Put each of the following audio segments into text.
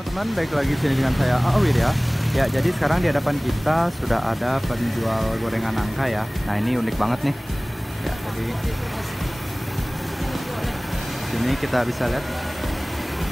teman-teman, baik lagi sini dengan saya Awir ya. Ya, jadi sekarang di hadapan kita sudah ada penjual gorengan nangka ya. Nah, ini unik banget nih. Ya, jadi sini kita bisa lihat.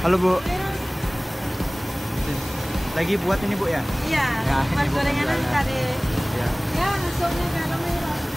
Halo Bu. Lagi buat ini Bu ya? Iya, Ya, buat gorengan buat tadi. Ya. Ya, langsungnya kalau.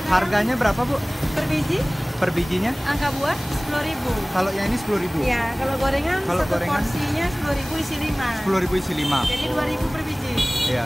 Harganya berapa Bu? per biji, Per bijinya? angka buah 10.000. Kalau yang ini 10.000. Iya, kalau gorengan Kalau satu gorengan? porsinya 10.000 isi 5. 10.000 isi 5. Jadi 2.000 per biji. Iya.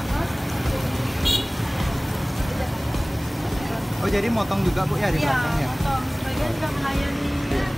Oh, jadi motong juga Bu ya di Iya, belakang ya? potong. Sebagian juga melayani eh,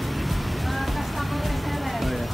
customer reseller. Oh, iya.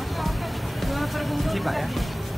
Dua per bungkus. Pak, ya?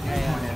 Iya, iya. iya.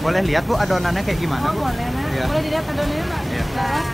Boleh lihat Bu adonannya kayak gimana Oh, Bu? boleh. Iya. Boleh dilihat adonannya, Pak. Iya. Nah.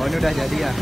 Oh, ini udah jadi ya?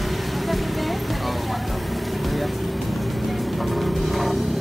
Oh, mantap. Oh, iya.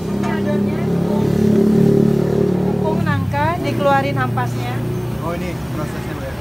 Ini adonnya tepung nangka dikeluarin ampasnya. Oh, ini prosesnya Bu ya?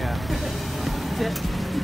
Iya.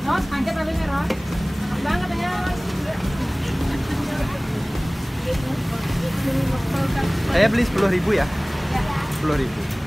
Nos, angkat tapi merah. Enak banget ya, Mas. Saya beli 10.000 ya? Ya, 10.000. porsi gede. Ah.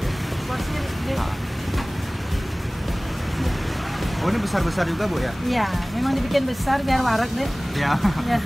Oh, ini besar-besar juga Bu ya? Iya, memang dibikin besar biar warak deh. Iya. Ya.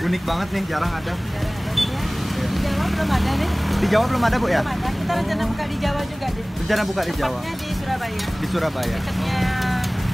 Unik banget nih, jarang ada. Di Jawa belum ada nih. Di Jawa belum ada Bu ya? Belum ada. Kita rencana buka di Jawa juga deh. Rencana buka di Jawa. Tepatnya di Surabaya. Di Surabaya. Dekatnya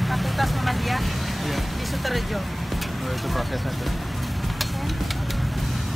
Fakultas Muhammadiyah Iya. di Suterejo. Oh, itu prosesnya tuh.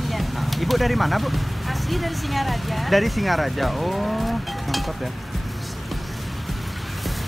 Iya. Nah, Ibu dari mana, Bu? Asli dari Singaraja, Dari Singaraja. Oh, mantap ya.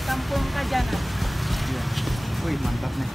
Kampung Kajana. Iya. Wih, mantap nih.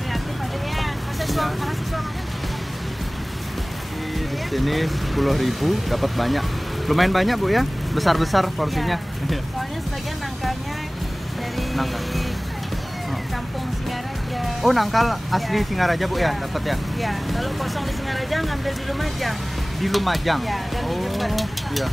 Kreatif ya. Mahasiswa, mahasiswa mana? Di sini 10.000 dapat banyak. Lumayan banyak, Bu ya. Besar-besar porsinya. Iya. Soalnya sebagian nangkanya dari Nangka. Oh. Kampung Singaraja. Oh, nangkal asli Iya. Singaraja, Bu ya? Iya. Dapat ya? Iya, kalau kosong di Singaraja ngambil di Lumajang. Di Lumajang. Iya, dan oh, iya.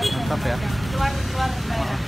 Mantap ya. Keluar daerah.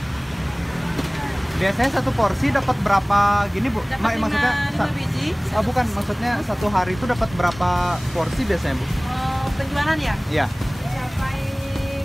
Biasanya satu porsi dapat berapa gini, Bu? Dapat Ma- maksudnya lima sa- biji. Oh, bukan, maksudnya satu hari itu dapat berapa porsi biasanya, Bu? Oh, penjualan ya? Iya. Sampai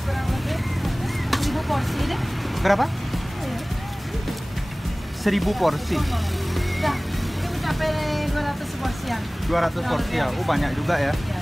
kurang lebih 1000 porsi deh. Berapa? Seribu porsi. Udah, ini mencapai 200 porsian. 200 porsi ya. Oh, banyak juga ya. Ya,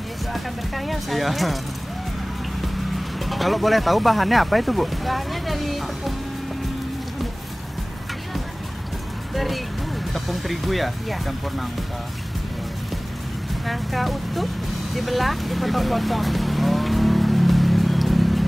gila. Gila, dia akan berkarya Iya. usahanya. Kalau boleh tahu bahannya apa itu, Bu? Bahannya dari tepung terigu, Tepung terigu ya? Iya. Campur nangka. nangka utuh, dibelah, dipotong-potong. Oh.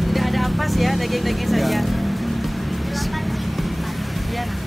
Tidak ada ampas ya, daging-daging Iya. saja. Iya, nah.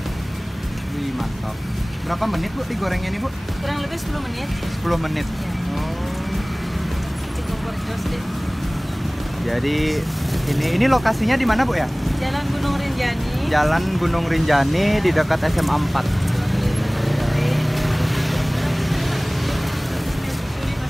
Wih, mantap. Berapa menit, Bu, digorengnya ini, Bu? kurang lebih 10 menit. 10 menit. Ya. Oh. Di kompor jos deh. Jadi ini ini lokasinya di mana, Bu ya? Jalan Gunung Rinjani. Jalan Gunung Rinjani di dekat SMA 4.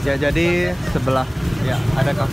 Ya, jadi sebelah ya ada kaf.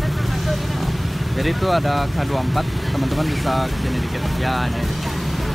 Jadi itu ada K24, teman-teman bisa ke sini dikit. Ya, ini.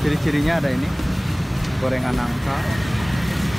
Ciri-cirinya ada ini. Gorengan nangka.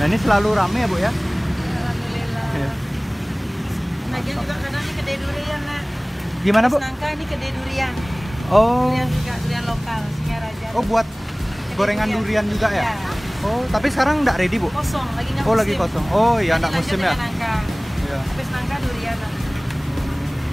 Nah, ini selalu rame ya, Bu ya? Alhamdulillah. Iya. Lagian juga kadang ini kedai durian nak. Gimana, Bu? Nangka ini kedai durian. Oh. Durian juga durian lokal Singaraja. Oh, buat Kedai gorengan durian juga ya? Iya. Oh, tapi sekarang nggak ready, Bu? Kosong, lagi nggak Oh, musim. lagi kosong. Oh, iya, Jadi nggak lanjut musim ya? Nangka. Iya. Habis nangka durian.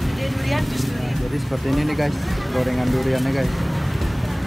Kedai durian jus durian. Jadi seperti ini nih guys, gorengan duriannya guys.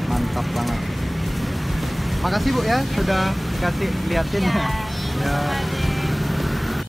Mantap banget. Makasih Bu ya sudah kasih liatin Ya. ya. Deh.